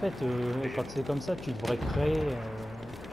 fait, euh, quand c'est comme ça, tu devrais créer. euh,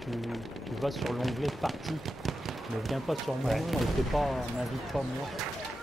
tu, tu vas sur l'onglet partie. Ne viens pas sur mon Ouais. nom et fais pas, n'invite pas moi.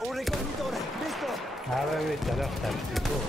Ah ouais, oui, tout à l'heure, t'as appuyé sur.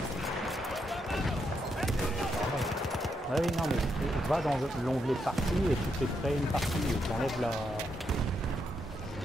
Ah oui, non, mais tu- va dans l'onglet partie et tu fais créer une partie et tu enlèves la,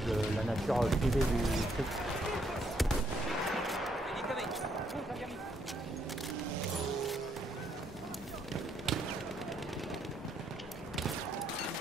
le- la nature privée du truc.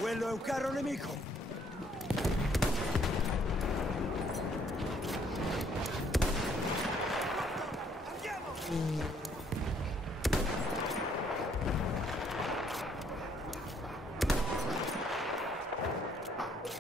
Quello è un carro nemico.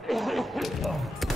Un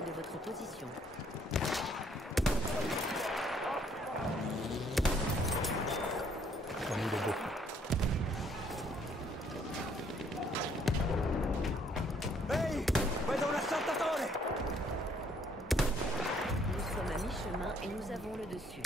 près de votre position. Comme il est beau. Ehi, vedo un assaltatore! Nous sommes à mi-chemin et nous avons le dessus.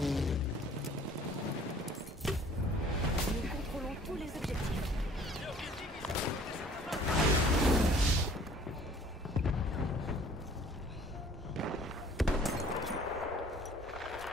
Nous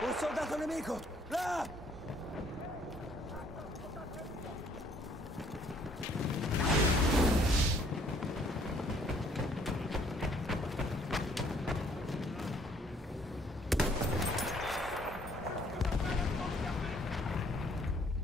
Un soldato nemico! Là!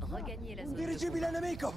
Regagnez la zone. dirigibile nemico!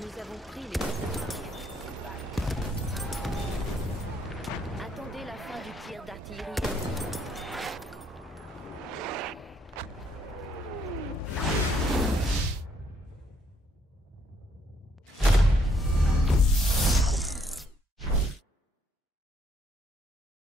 Nous avons pris les 体力